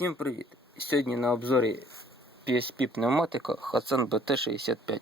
Всім привіт! Сьогодні на обзорі PSP пневматика Hudson BT65.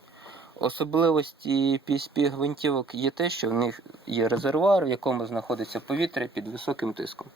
Особливості PSP гвинтівок є те, що в них є резервуар, в якому знаходиться повітря під високим тиском.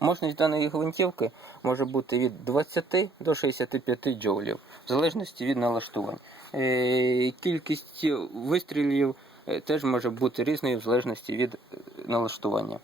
Мощність даної гвинтівки може бути від 20 до 65 джоулів, в залежності від налаштувань. Е, Кількість вистрілів е, теж може бути різною в залежності від е, налаштування.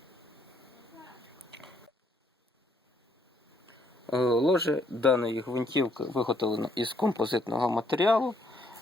Ложе даної гвинтівки виготовлено із композитного матеріалу,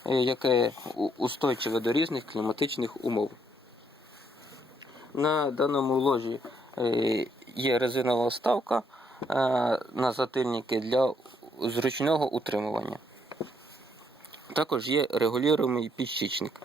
е, яке устойчиве до різних кліматичних умов. На даному ложі е, є резинова вставка е, на затильники для зручного утримування. Також є регулюємий підщічник.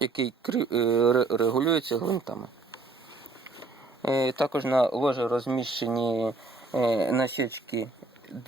який е, регулюється гвинтами. Е, Також на ложі розміщені е, насічки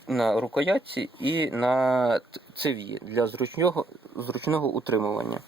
на рукоятці і на цеві для зручного, зручного утримування.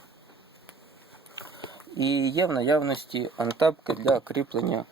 І є в наявності антапки для кріплення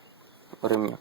ремня.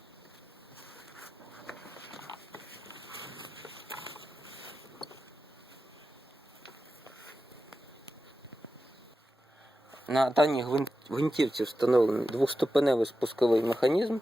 На даній гвинтівці встановлений двохступеневий спусковий механізм,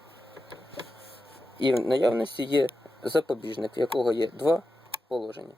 і в наявності є запобіжник, в якого є два положення.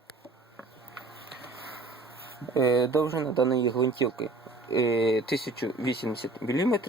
Е, Довжина даної гвинтівки е, 1080 мм.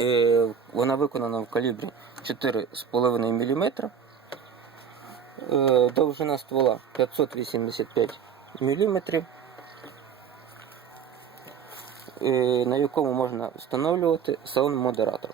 Е, Вона виконана в калібрі 4,5 мм. Е, Довжина ствола 585 мм. Е, на якому можна встановлювати саунд-модератор.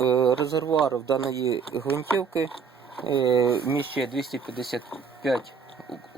Е, Резервуар в даної гвинтівки е, вміщує 255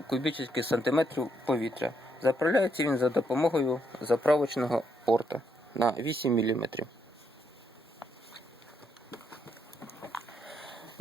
кубічних сантиметрів повітря. Заправляється він за допомогою заправочного порта на 8 мм.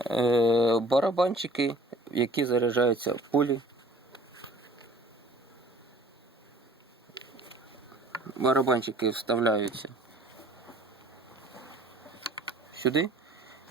Е, Барабанчики, в які заряджаються пулі барабанчики вставляються сюди.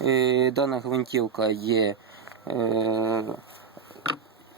Е, Дана гвинтівка є, е,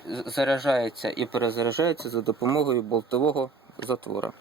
заряджається і перезаряджається за допомогою болтового затвора.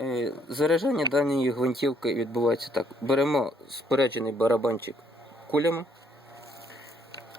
Е, Заряджання даної гвинтівки відбувається так. Беремо споряджений барабанчик кулями,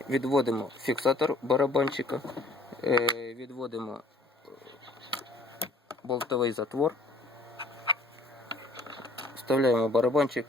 відводимо фіксатор барабанчика, е, відводимо болтовий затвор, вставляємо барабанчик,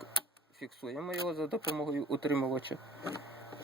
фіксуємо його за допомогою утримувача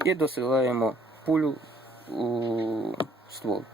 і досилаємо пулю у ствол.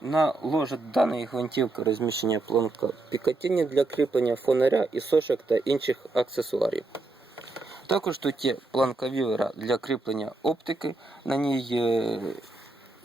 На ложі даної гвинтівки розміщення планка Пікатіні для кріплення фонаря і сошок та інших аксесуарів. Також тут є планка вівера для кріплення оптики. На ній є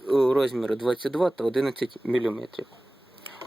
розміри 22 та 11 мм.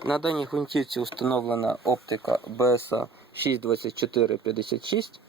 На даній гвинтівці встановлена оптика BSA 62456.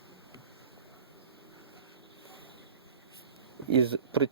Із при...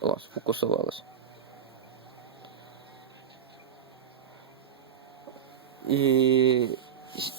О, сфокусувалась. І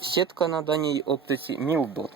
сітка на даній оптиці Мілдот.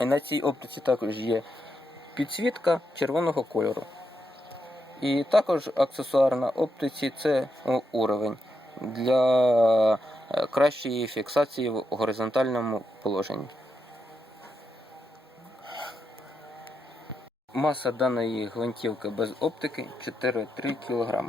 І на цій оптиці також є підсвітка червоного кольору. І також аксесуар на оптиці це уровень для е, кращої фіксації в горизонтальному положенні. Маса даної гвинтівки без оптики 4,3 кг.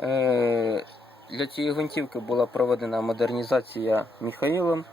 Е, Для цієї гвинтівки була проведена модернізація Міхаїлом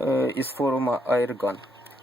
е, із форуму Airgun.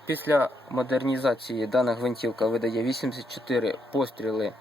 Після модернізації дана гвинтівка видає 84 постріли е,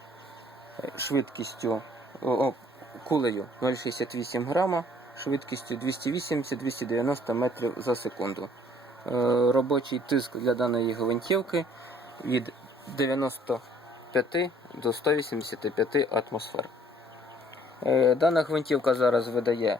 швидкістю о, кулею 0,68 грама, швидкістю 280-290 метрів за секунду. Е, Робочий тиск для даної гвинтівки від 95 до 185 атмосфер. Е, Дана гвинтівка зараз видає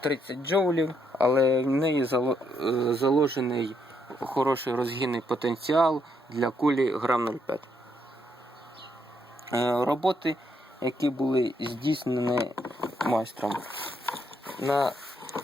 30 джоулів, але в неї заложений хороший розгінний потенціал для кулі грам 0,5. Е, Роботи, які були здійснені майстром. На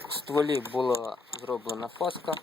стволі була зроблена фаска.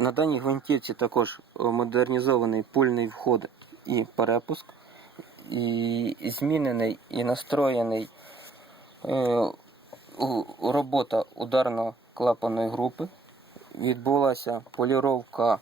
На даній гвинтівці також е, модернізований пульний вход і перепуск, і змінений і настроєний е, робота ударно-клапаної групи. Відбулася поліровка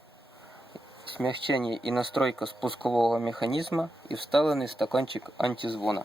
смягчення і настройка спускового механізму і вставлений стаканчик антизвона.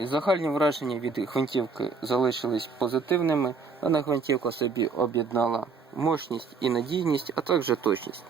Загальні враження від гвинтівки залишились позитивними. Дана гвинтівка собі об'єднала мощність і надійність, а також точність.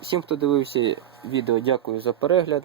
Всім, хто дивився відео, дякую за перегляд.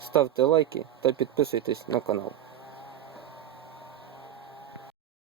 Ставте лайки та підписуйтесь на канал.